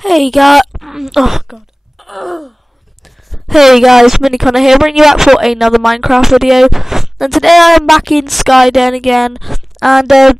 Hey guys, oh god. Hey guys, Mini Connor here, bringing you back for another Minecraft video. And today I am back in Skyden again, and uh,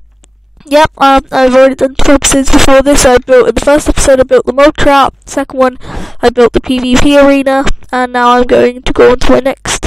yep, um, I've already done two episodes before this. I built in the first episode I built the mob trap, second one I built the PvP arena, and now I'm going to go on to my next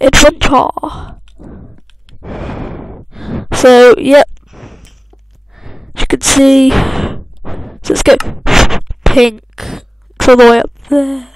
adventure. So yep, can see, let's go pink. It's all the way up there.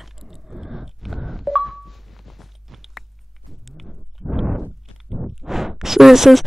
So it says,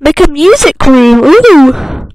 make a music room. Ooh.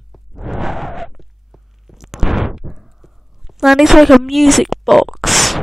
That needs like a music box.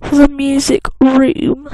There's a music room.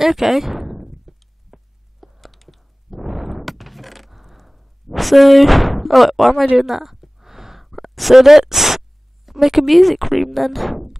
Okay. So, oh why am I doing that? So let's make a music room then.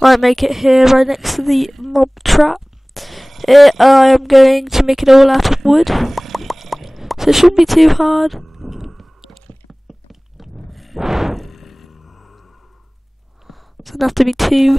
Might make it here right next to the mob trap. I am going to make it all out of wood. So it shouldn't be too hard. Doesn't have to be too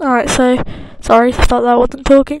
Alright, so sorry, I thought that I wasn't talking.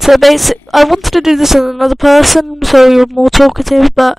So basic, I wanted to do this with another person, so we were more talkative, but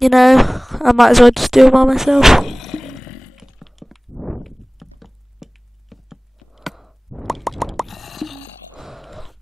you know, I might as well just do it by myself.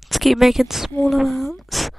Let's keep making small amounts.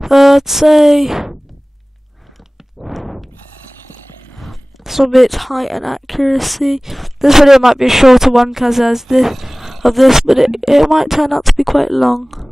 Uh, I'd say it's height and accuracy. This video might be a shorter one because as of this, but it, it might turn out to be quite long.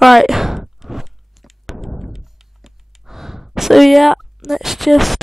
Right. So yeah, let's just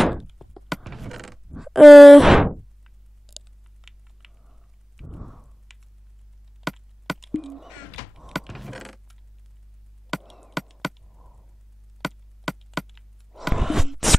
uh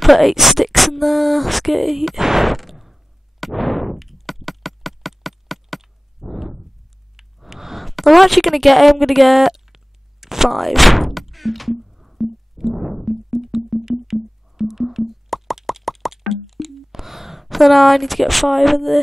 put eight sticks in there. Let's get eight. I'm actually gonna get. I'm gonna get five. So now I need to get five of the.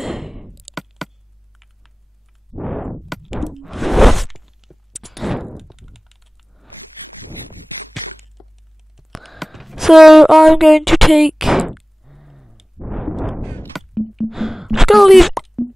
So I'm going to take. I'm just gonna leave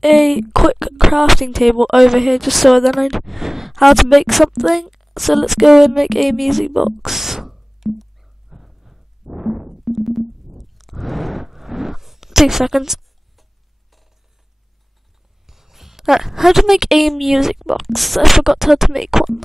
a quick crafting table over here just so then I know how to make something. So let's go and make a music box. Two seconds. Right, how to make a music box? I forgot how to make one.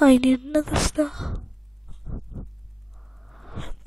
I need another star.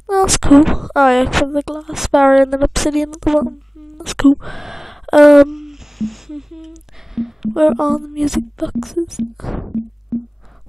That's cool. Oh from the glass barrier and then obsidian at the bottom. That's cool. Um, where are the music boxes?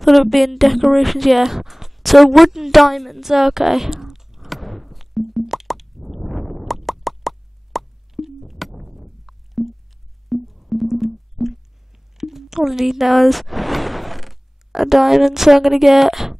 Thought it would be in decorations, yeah. So wooden diamonds, okay. All I need now is a diamond, so I'm gonna get I'm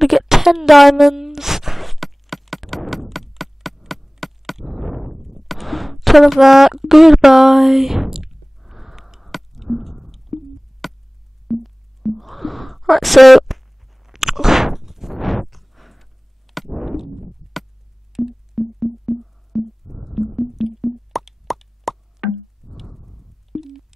gonna get ten diamonds. Tell of that, goodbye. Right, so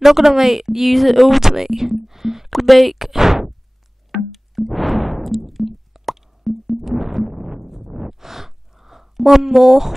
not gonna make use it all to make make one more.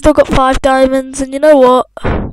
Still got five diamonds, and you know what? I'm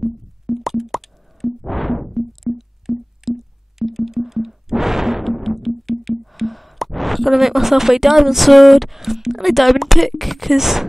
gonna make myself a diamond sword and a diamond pick, because.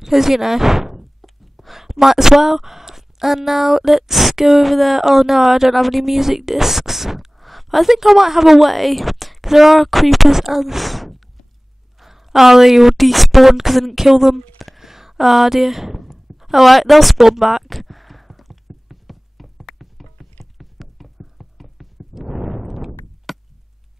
Because, you know, might as well. And now let's go over there. Oh no, I don't have any music discs. I think I might have a way, there are creepers and. Oh, they all despawned because I didn't kill them. Ah, oh, dear. Alright, they'll spawn back.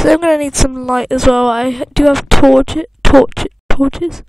So I'm gonna need some light as well. I do have torch, torch, torches.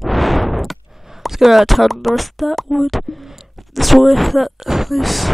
Just gonna turn the rest of that wood. This wood, that this.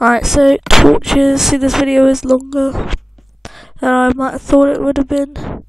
Alright, so torches. See, this video is longer than I might have thought it would have been.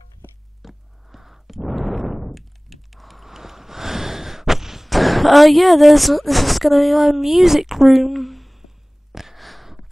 Uh, yeah, there's this is gonna be my music room,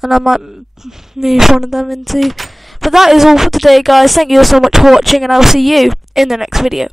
and I might move one of them into. But that is all for today, guys. Thank you all so much for watching, and I'll see you in the next video.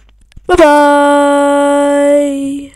Bye bye.